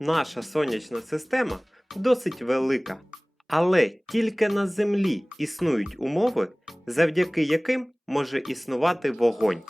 Наша сонячна система досить велика, але тільки на Землі існують умови, завдяки яким може існувати вогонь.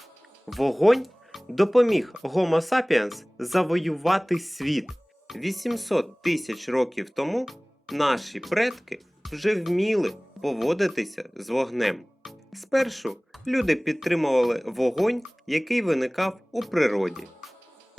Вогонь допоміг Homo sapiens завоювати світ. 800 тисяч років тому наші предки вже вміли поводитися з вогнем. Спершу люди підтримували вогонь, який виникав у природі.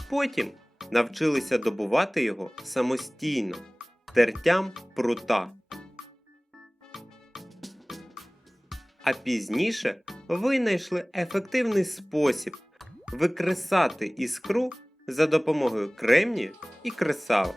Потім навчилися добувати його самостійно тертям прута. А пізніше винайшли ефективний спосіб викресати іскру за допомогою кремнію і кресала.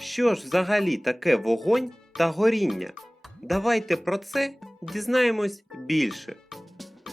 Що ж взагалі таке вогонь та горіння? Давайте про це дізнаємось більше.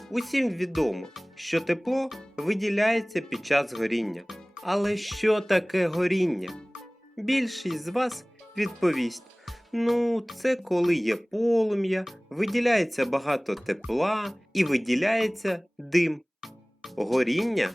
Усім відомо, що тепло виділяється під час горіння. Але що таке горіння? Більшість з вас відповість: ну, це коли є полум'я, виділяється багато тепла і виділяється дим. Горіння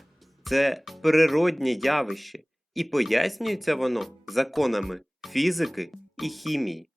це природнє явище, і пояснюється воно законами фізики і хімії.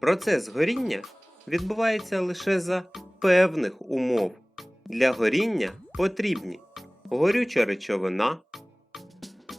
Процес горіння відбувається лише за певних умов. Для горіння потрібні горюча речовина,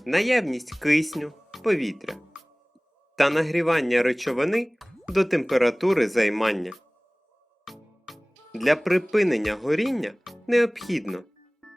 наявність кисню, повітря та нагрівання речовини до температури займання. Для припинення горіння необхідно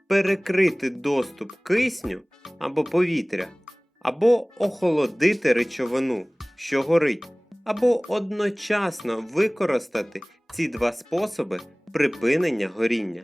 перекрити доступ кисню або повітря, або охолодити речовину, що горить, або одночасно використати ці два способи припинення горіння.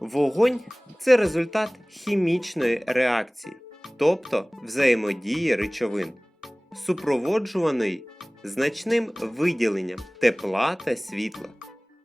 Вогонь це результат хімічної реакції, тобто взаємодії речовин, супроводжуваної значним виділенням тепла та світла.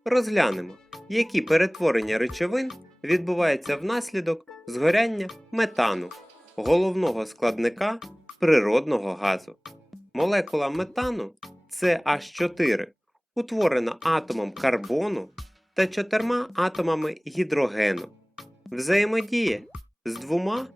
Розглянемо, які перетворення речовин відбуваються внаслідок згоряння метану, головного складника природного газу. Молекула метану CH4 утворена атомом карбону та чотирма атомами гідрогену. Взаємодіє з двома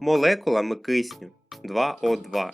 молекулами кисню 2O2.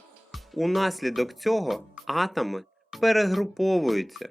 Унаслідок цього атоми перегруповуються.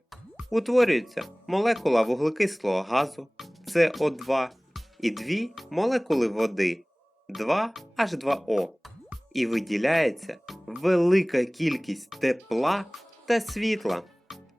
Утворюється молекула вуглекислого газу СО2 і дві молекули води 2H2O. І виділяється велика кількість тепла та світла.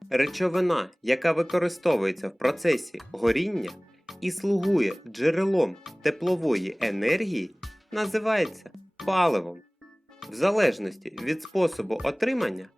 Речовина, яка використовується в процесі горіння і слугує джерелом теплової енергії, називається паливом. В залежності від способу отримання,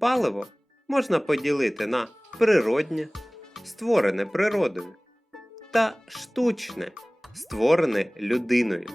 паливо можна поділити на природнє, створене природою, та штучне, створене людиною.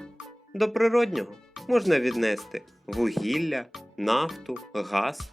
До природнього можна віднести вугілля, нафту, газ,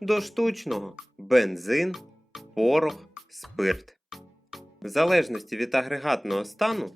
до штучного бензин, порох, спирт. В залежності від агрегатного стану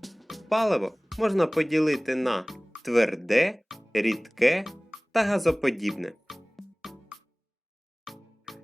паливо можна поділити на тверде, рідке та газоподібне.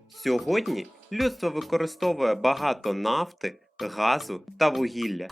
Сьогодні людство використовує багато нафти, газу та вугілля.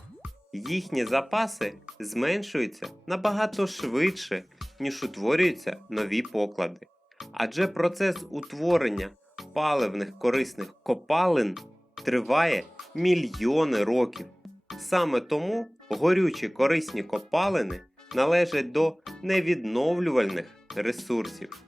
Їхні запаси зменшуються набагато швидше, ніж утворюються нові поклади. Адже процес утворення паливних корисних копалин триває мільйони років. Саме тому горючі корисні копалини належать до невідновлювальних ресурсів.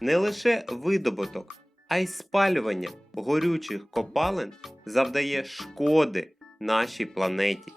Не лише видобуток, а й спалювання горючих копалин завдає шкоди нашій планеті.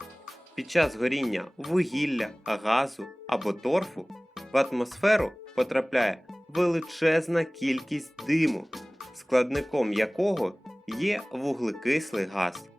Під час горіння вугілля, газу або торфу в атмосферу потрапляє величезна кількість диму, складником якого є вуглекислий газ.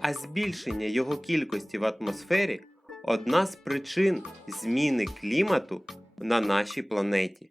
А збільшення його кількості в атмосфері одна з причин зміни клімату на нашій планеті.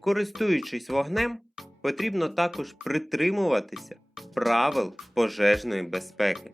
Користуючись вогнем, потрібно також притримуватися правил пожежної безпеки.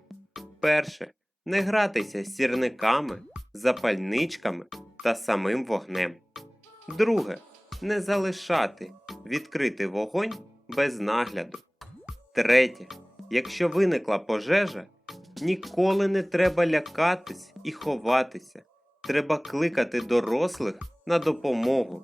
Перше. Не гратися з сірниками, запальничками та самим вогнем. Друге. Не залишати відкритий вогонь без нагляду. Третє. Якщо виникла пожежа, ніколи не треба лякатись і ховатися. Треба кликати дорослих на допомогу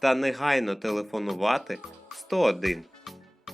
та негайно телефонувати 101.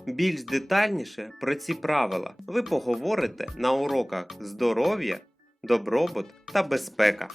Більш детальніше про ці правила ви поговорите на уроках здоров'я, добробут та безпека.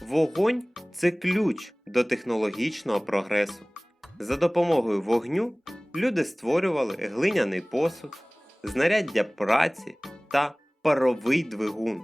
Вогонь це ключ до технологічного прогресу. За допомогою вогню люди створювали глиняний посуд, знаряддя праці та паровий двигун.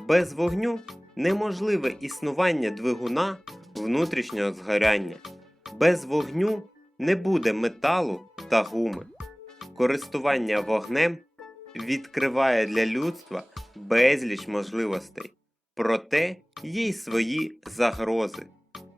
Без вогню неможливе існування двигуна внутрішнього згоряння. Без вогню не буде металу та гуми. Користування вогнем відкриває для людства безліч можливостей, проте є й свої загрози.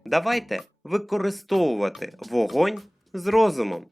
Давайте використовувати вогонь з розумом.